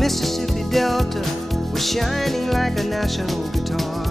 Mississippi Delta was shining like a national guitar.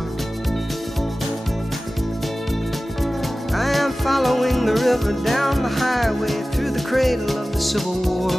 I am following the river down the highway through the cradle of the Civil War.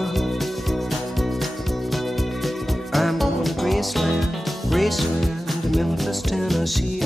I'm going to Graceland, Graceland, to Memphis, Tennessee.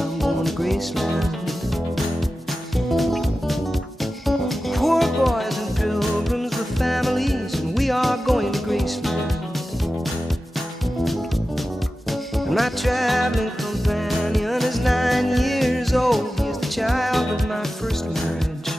My traveling companion is nine years old. He's the child of my first marriage.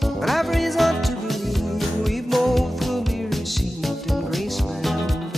But I've reason to believe we both will be received in grace Graceland.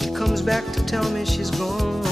She comes back to tell me she's gone.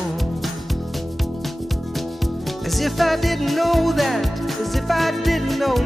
As if I didn't know that, as if I didn't know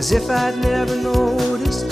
As if I'd never noticed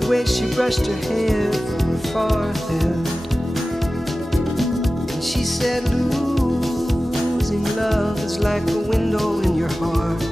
the way she brushed her hair from her forehead. And she said, Losing love is like a window in your heart.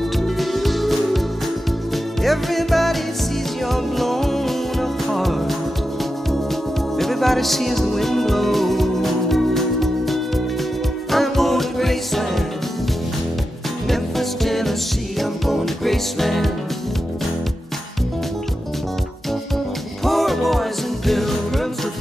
Everybody sees you're blown apart. Everybody sees the wind blow.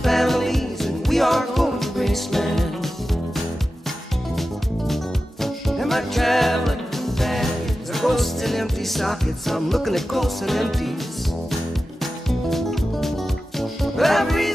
Families, and we are going to Graceland. And my traveling companions are ghosts and empty sockets. I'm looking at ghosts and empties. But reason